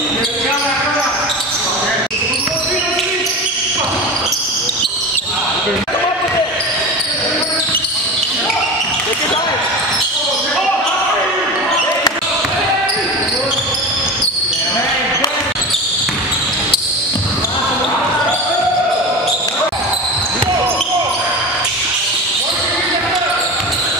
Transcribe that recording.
Yeah.